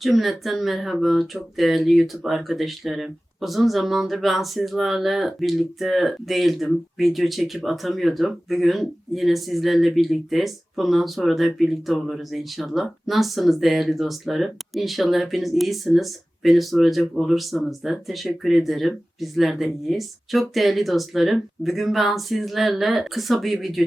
Cümleten merhaba çok değerli YouTube arkadaşlarım. Uzun zamandır ben sizlerle birlikte değildim. Video çekip atamıyordum. Bugün yine sizlerle birlikteyiz. Bundan sonra da hep birlikte oluruz inşallah. Nasılsınız değerli dostlarım? İnşallah hepiniz iyisiniz. Beni soracak olursanız da teşekkür ederim. Bizler de iyiyiz. Çok değerli dostlarım, bugün ben sizlerle kısa bir video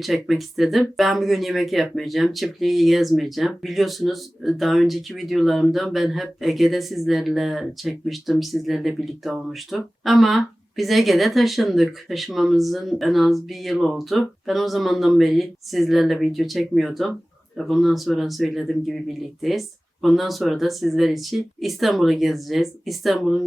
çekmek istedim. Ben bugün yemek yapmayacağım, çiftliği gezmeyeceğim. Biliyorsunuz daha önceki videolarımda ben hep Ege'de sizlerle çekmiştim, sizlerle birlikte olmuştum. Ama biz Ege'de taşındık. Taşımamızın en az bir yıl oldu. Ben o zamandan beri sizlerle video çekmiyordum. Bundan sonra söylediğim gibi birlikteyiz. Ondan sonra da sizler için İstanbul'u gezeceğiz. İstanbul'un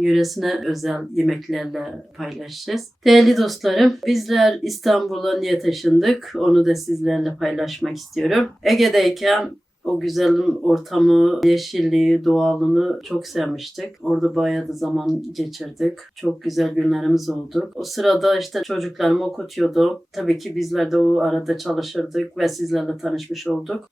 yöresine özel yemeklerle paylaşacağız. Değerli dostlarım, bizler İstanbul'a niye taşındık? Onu da sizlerle paylaşmak istiyorum. Ege'deyken o güzelim ortamı, yeşilliği, doğalını çok sevmiştik. Orada bayağı da zaman geçirdik. Çok güzel günlerimiz oldu. O sırada işte çocuklarımı okutuyordum. Tabii ki bizler de o arada çalışırdık ve sizlerle tanışmış olduk.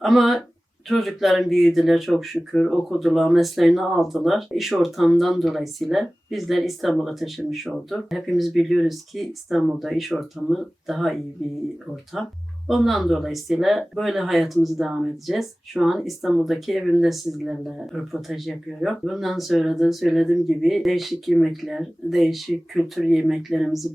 Ama Çocukların büyüdüler çok şükür, okudular, mesleğini aldılar. İş ortamından dolayısıyla bizler İstanbul'a taşınmış olduk. Hepimiz biliyoruz ki İstanbul'da iş ortamı daha iyi bir ortam. Ondan dolayısıyla böyle hayatımızı devam edeceğiz. Şu an İstanbul'daki evimde sizlerle röportaj yapıyorum. Bundan sonra da söylediğim gibi değişik yemekler, değişik kültür yemeklerimizi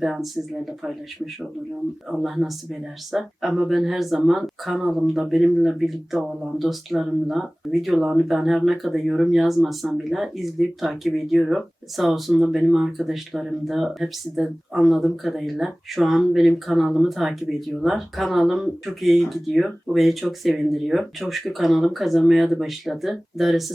ben sizlerle paylaşmış olurum. Allah nasip ederse. Ama ben her zaman kanalımda benimle birlikte olan dostlarımla videolarını ben her ne kadar yorum yazmasam bile izleyip takip ediyorum. Sağ olsunlar benim arkadaşlarım da hepsi de anladığım kadarıyla şu an benim kanalımı takip ediyorlar. Kanalım çok iyi gidiyor. Bu beni çok sevindiriyor. Çok şükür kanalım kazanmaya da başladı. Darısı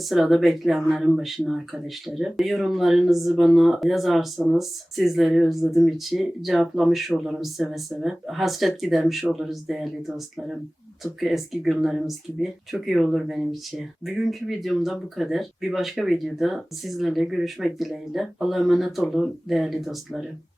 sırada bekleyenlerin başına arkadaşları. Yorumlarınızı bana yazarsanız sizleri özlediğim için cevaplamış olurum seve seve. Hasret gidermiş oluruz değerli dostlarım. Tıpkı eski günlerimiz gibi. Çok iyi olur benim için. Bugünkü videomda bu kadar. Bir başka videoda sizlerle görüşmek dileğiyle. Allah'a emanet olun değerli dostlarım.